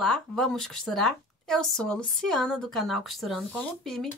Olá, vamos costurar? Eu sou a Luciana do canal Costurando com Lupime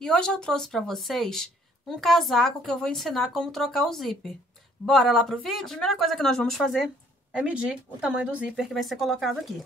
e hoje eu trouxe para vocês um casaco que eu vou ensinar como trocar o zíper. Bora lá pro vídeo? A primeira coisa que nós vamos fazer é medir o tamanho do zíper que vai ser colocado aqui.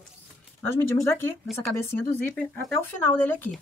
Nós medimos daqui, dessa cabecinha do zíper, até o final dele aqui.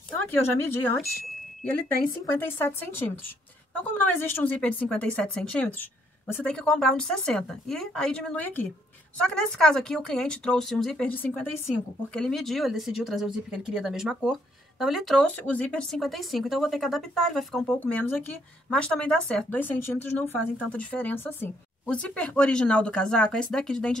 Então aqui eu já medi antes e ele tem 57 centímetros. Então como não existe um zíper de 57 centímetros, você tem que comprar um de 60 e aí diminui aqui. Só que nesse caso aqui, o cliente trouxe um zíper de 55, porque ele mediu, ele decidiu trazer o zíper que ele queria da mesma cor. Então, ele trouxe o zíper de 55. Então, eu vou ter que adaptar, ele vai ficar um pouco menos aqui, mas também dá certo. 2 centímetros não fazem tanta diferença assim. O zíper original do casaco é esse daqui de dente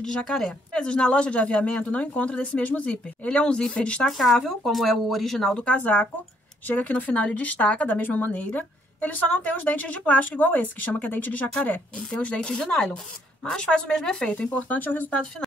de jacaré. Às vezes, na loja de aviamento, não encontra desse mesmo zíper. Ele é um zíper destacável, como é o original do casaco. Chega aqui no final e destaca da mesma maneira. Ele só não tem os dentes de plástico igual esse, que chama que é dente de jacaré. Ele tem os dentes de nylon mas faz o mesmo efeito. O importante é o resultado final.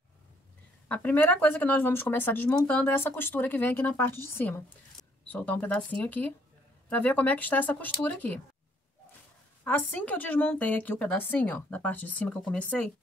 A primeira coisa que nós vamos começar desmontando é essa costura que vem aqui na parte de cima. Soltar um pedacinho aqui, para ver como é que está essa costura aqui. Assim que eu desmontei aqui o pedacinho, ó, da parte de cima que eu comecei,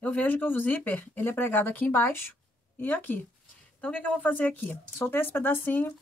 eu vejo que o zíper, ele é pregado aqui embaixo e aqui. Então, o que, que eu vou fazer aqui? Soltei esse pedacinho,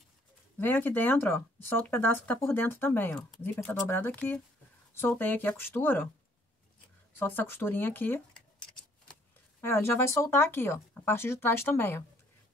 venho aqui dentro, ó, solto o pedaço que tá por dentro também, ó. O zíper tá dobrado aqui, soltei aqui a costura, ó, Solta essa costurinha aqui. Aí, ó, ele já vai soltar aqui, ó. A parte de trás também, ó.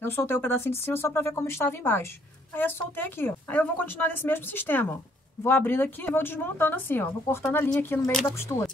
Eu soltei o pedacinho de cima só pra ver como estava embaixo. Aí eu soltei aqui, ó. Aí eu vou continuar nesse mesmo sistema, ó. Vou abrindo aqui e vou desmontando assim, ó. Vou cortando a linha aqui no meio da costura.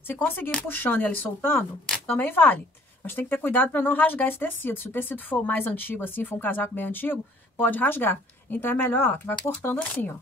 Se conseguir puxando e ele soltando, também vale. Mas tem que ter cuidado para não rasgar esse tecido. Se o tecido for mais antigo assim, for um casaco bem antigo, pode rasgar. Então é melhor, ó, que vai cortando assim, ó.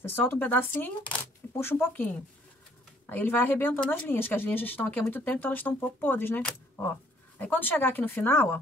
Você solta um pedacinho e puxa um pouquinho. Aí ele vai arrebentando as linhas, que as linhas já estão aqui há muito tempo, então elas estão um pouco podres, né? Ó. Aí quando chegar aqui no final, ó,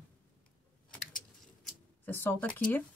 você solta aqui,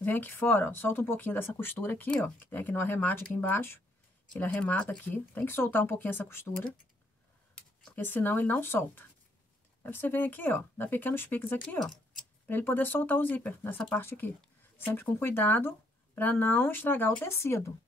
vem aqui fora, ó, solta um pouquinho dessa costura aqui, ó, que tem aqui no arremate aqui embaixo. Ele arremata aqui, tem que soltar um pouquinho essa costura, porque senão ele não solta. Aí você vem aqui, ó, dá pequenos piques aqui, ó, pra ele poder soltar o zíper nessa parte aqui. Sempre com cuidado pra não estragar o tecido.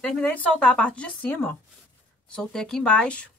Terminei de soltar a parte de cima, ó. Soltei aqui embaixo,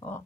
ó.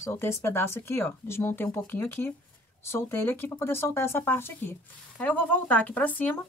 Soltei esse pedaço aqui, ó. Desmontei um pouquinho aqui. Soltei ele aqui pra poder soltar essa parte aqui. Aí eu vou voltar aqui pra cima,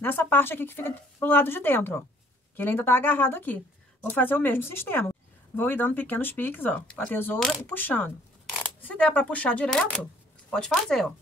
nessa parte aqui que fica pro lado de dentro, ó. Que ele ainda tá agarrado aqui. Vou fazer o mesmo sistema. Vou ir dando pequenos piques, ó, com a tesoura e puxando. Se der pra puxar direto, pode fazer, ó.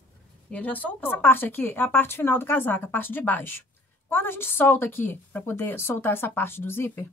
E ele já soltou. Essa parte aqui é a parte final do casaco, a parte de baixo. Quando a gente solta aqui, pra poder soltar essa parte do zíper,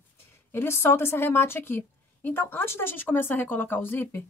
ele solta esse arremate aqui. Então, antes da gente começar a recolocar o zíper,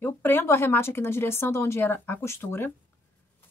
eu prendo o arremate aqui na direção de onde era a costura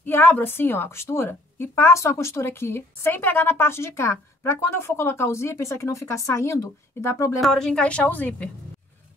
e abro assim, ó, a costura e passo a costura aqui, sem pegar na parte de cá, para quando eu for colocar o zíper, isso aqui não ficar saindo e dar problema na hora de encaixar o zíper.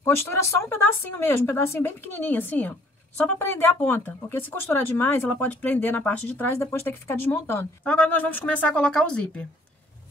Costura só um pedacinho mesmo, um pedacinho bem pequenininho assim, ó. Só para prender a ponta, porque se costurar demais, ela pode prender na parte de trás e depois ter que ficar desmontando. Então agora nós vamos começar a colocar o zíper.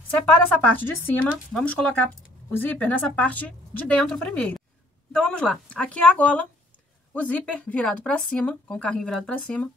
Separa essa parte de cima, vamos colocar o zíper nessa parte de dentro primeiro. Então, vamos lá. Aqui é a gola, o zíper virado para cima, com o carrinho virado para cima.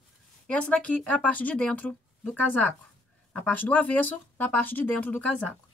E essa daqui é a parte de dentro do casaco. A parte do avesso da parte de dentro do casaco.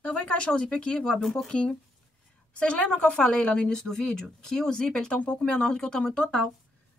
Então, eu vou encaixar o zíper aqui, vou abrir um pouquinho. Vocês lembram que eu falei lá no início do vídeo que o zíper está um pouco menor do que o tamanho total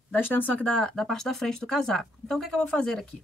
da extensão aqui da, da parte da frente do casaco. Então, o que, que eu vou fazer aqui?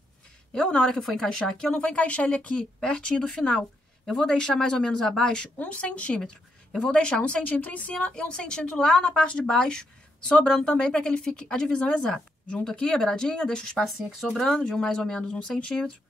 Eu, na hora que eu for encaixar aqui, eu não vou encaixar ele aqui, pertinho do final. Eu vou deixar mais ou menos abaixo um centímetro. Eu vou deixar um centímetro em cima e um centímetro lá na parte de baixo, sobrando também para que ele fique a divisão exata. Junto aqui a beiradinha, deixo o espacinho aqui sobrando de um mais ou menos um centímetro.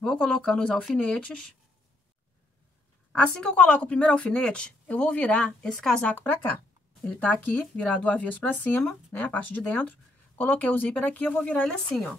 Vou colocando os alfinetes. Assim que eu coloco o primeiro alfinete, eu vou virar esse casaco para cá. Ele tá aqui, virado do avesso para cima, né, a parte de dentro. Coloquei o zíper aqui, eu vou virar ele assim, ó.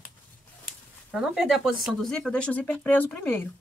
Para não perder a posição do zíper, eu deixo o zíper preso primeiro.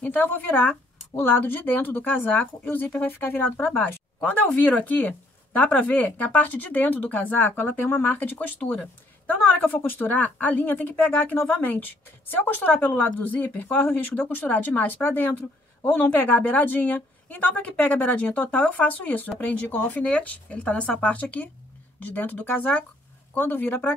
Então, eu vou virar o lado de dentro do casaco e o zíper vai ficar virado para baixo. Quando eu viro aqui, dá para ver que a parte de dentro do casaco, ela tem uma marca de costura. Então, na hora que eu for costurar, a linha tem que pegar aqui novamente. Se eu costurar pelo lado do zíper, corre o risco de eu costurar demais para dentro ou não pegar a beiradinha. Então, para que pegue a beiradinha total, eu faço isso. Eu aprendi com o alfinete, ele está nessa parte aqui, de dentro do casaco. Quando vira para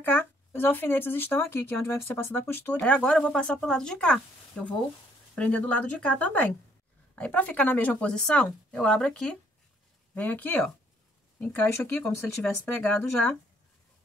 cá, os alfinetes estão aqui, que é onde vai ser passada a costura. Aí agora eu vou passar pro lado de cá. Eu vou prender do lado de cá também. Aí, para ficar na mesma posição, eu abro aqui, venho aqui, ó, encaixo aqui, como se ele tivesse pregado já,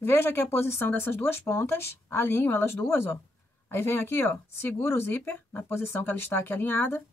Veja aqui a posição dessas duas pontas, alinho elas duas, ó. Aí venho aqui, ó, seguro o zíper na posição que ela está aqui alinhada,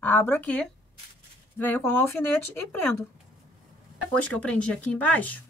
abro aqui, venho com o alfinete e prendo. Depois que eu prendi aqui embaixo,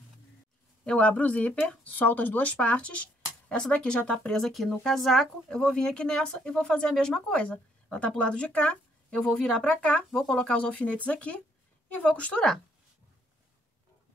eu abro o zíper, solto as duas partes. Essa daqui já tá presa aqui no casaco, eu vou vir aqui nessa e vou fazer a mesma coisa. Ela tá pro lado de cá, eu vou virar pra cá, vou colocar os alfinetes aqui e vou costurar.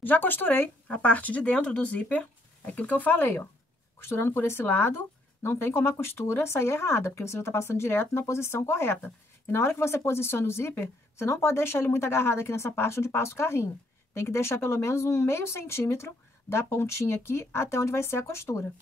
Já costurei a parte de dentro do zíper, é aquilo que eu falei, ó. Costurando por esse lado, não tem como a costura sair errada, porque você já tá passando direto na posição correta. E na hora que você posiciona o zíper, você não pode deixar ele muito agarrado aqui nessa parte onde passa o carrinho. Tem que deixar pelo menos um meio centímetro da pontinha aqui até onde vai ser a costura.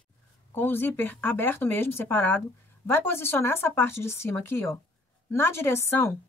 Com o zíper aberto mesmo, separado, vai posicionar essa parte de cima aqui, ó, na direção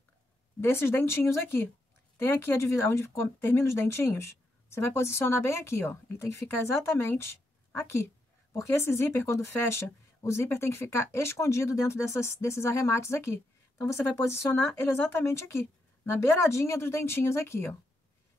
desses dentinhos aqui. Tem aqui a divisão onde termina os dentinhos, você vai posicionar bem aqui, ó. Ele tem que ficar exatamente aqui. Porque esse zíper, quando fecha, o zíper tem que ficar escondido dentro dessas, desses arremates aqui. Então, você vai posicionar ele exatamente aqui, na beiradinha dos dentinhos aqui, ó.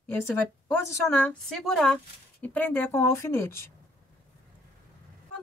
E aí, você vai posicionar, segurar e prender com o alfinete.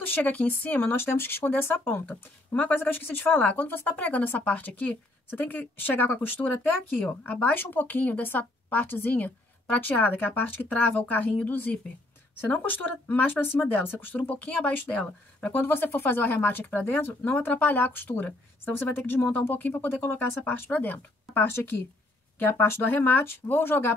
Quando chega aqui em cima, nós temos que esconder essa ponta. Uma coisa que eu esqueci de falar, quando você está pregando essa parte aqui, você tem que chegar com a costura até aqui, ó. Abaixa um pouquinho dessa partezinha prateada, que é a parte que trava o carrinho do zíper. Você não costura mais para cima dela, você costura um pouquinho abaixo dela. Para quando você for fazer o arremate aqui para dentro, não atrapalhar a costura. Senão você vai ter que desmontar um pouquinho para poder colocar essa parte para dentro. A parte aqui, que é a parte do arremate, vou jogar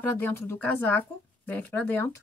para dentro do casaco, bem aqui para dentro.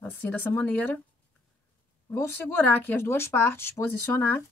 Assim, dessa maneira. Vou segurar aqui as duas partes, posicionar.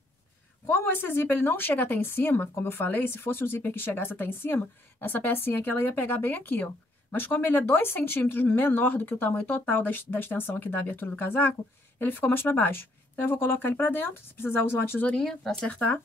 Como esse zíper ele não chega até em cima, como eu falei, se fosse o zíper que chegasse até em cima, essa pecinha aqui ela ia pegar bem aqui, ó. Mas como ele é 2 centímetros menor do que o tamanho total da, extensão aqui da abertura do casaco, ele ficou mais para baixo. Então, eu vou colocar ele para dentro. Se precisar, usar uma tesourinha para acertar.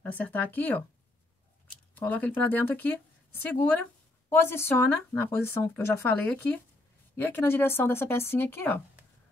Para acertar aqui, ó. Coloca ele para dentro aqui, segura, posiciona na posição que eu já falei aqui. E aqui na direção dessa pecinha aqui, ó,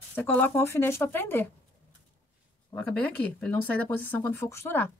você coloca um alfinete para prender. Coloca bem aqui, para ele não sair da posição quando for costurar.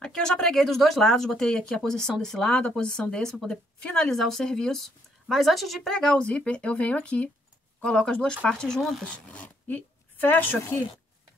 Aqui eu já preguei dos dois lados, botei aqui a posição desse lado, a posição desse, para poder finalizar o serviço. Mas antes de pregar o zíper, eu venho aqui, coloco as duas partes juntas e fecho aqui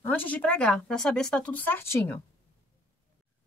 antes de pregar, para saber se está tudo certinho.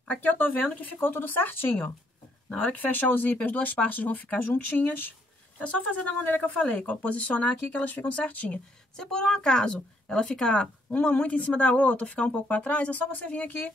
Aqui eu tô vendo que ficou tudo certinho, ó. Na hora que fechar o zíper, as duas partes vão ficar juntinhas. É só fazer da maneira que eu falei, posicionar aqui que elas ficam certinhas. Se por um acaso ela ficar uma muito em cima da outra, ficar um pouco para trás, é só você vir aqui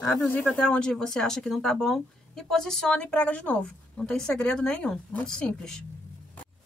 Abre o zíper até onde você acha que não tá bom e posiciona e prega de novo. Não tem segredo nenhum, muito simples.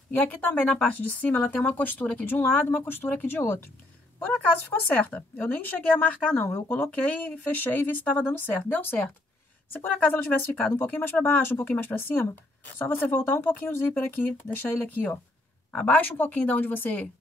E aqui também na parte de cima ela tem uma costura aqui de um lado e uma costura aqui de outro. Por acaso ficou certa. Eu nem cheguei a marcar não, eu coloquei, fechei e vi se estava dando certo. Deu certo. Se por acaso ela tivesse ficado um pouquinho mais para baixo, um pouquinho mais para cima, só você voltar um pouquinho o zíper aqui, deixar ele aqui, ó. Abaixa um pouquinho da onde você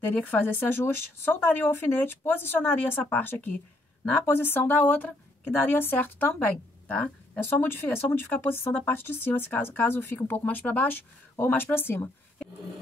teria que fazer esse ajuste, soltaria o alfinete, posicionaria essa parte aqui na posição da outra que daria certo também, tá? É só modificar, é só modificar a posição da parte de cima, se caso, caso fique um pouco mais para baixo ou mais para cima.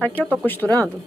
Aqui eu tô costurando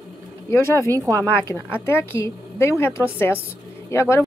e eu já vim com a máquina até aqui, dei um retrocesso e agora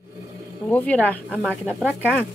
eu vou virar a máquina para cá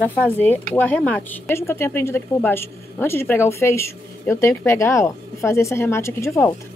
para fazer o arremate. Mesmo que eu tenha aprendido aqui por baixo, antes de pregar o fecho, eu tenho que pegar, ó, e fazer esse arremate aqui de volta.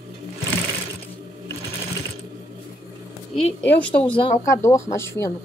E eu estou usando calcador mais fino,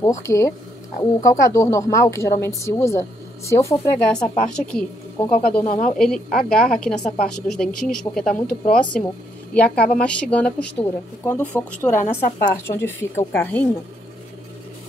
porque o calcador normal, que geralmente se usa, se eu for pregar essa parte aqui com o calcador normal, ele agarra aqui nessa parte dos dentinhos, porque está muito próximo e acaba mastigando a costura. E quando for costurar nessa parte onde fica o carrinho,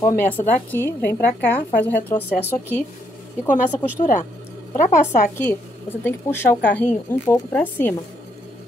começa daqui, vem pra cá, faz o retrocesso aqui e começa a costurar. Para passar aqui, você tem que puxar o carrinho um pouco para cima,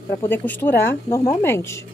para poder costurar normalmente.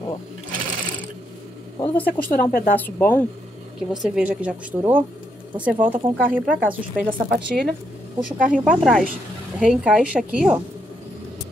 Ó. Quando você costurar um pedaço bom, que você veja que já costurou, você volta com o carrinho para cá, suspende a sapatilha, puxa o carrinho para trás, reencaixa aqui, ó,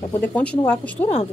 para poder continuar costurando.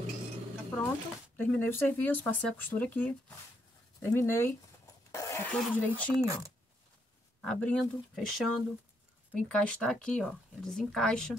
Tá pronto, terminei o serviço, passei a costura aqui, terminei, tá tudo direitinho, ó, abrindo, fechando, o encaixe tá aqui, ó, ele desencaixa.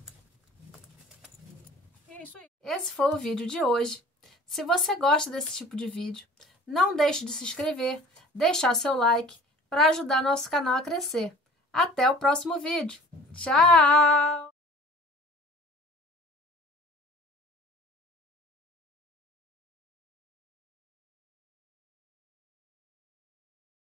E é isso aí. Esse foi o vídeo de hoje. Se você gosta desse tipo de vídeo, não deixe de se inscrever, deixar seu like para ajudar nosso canal a crescer. Até o próximo vídeo. Tchau!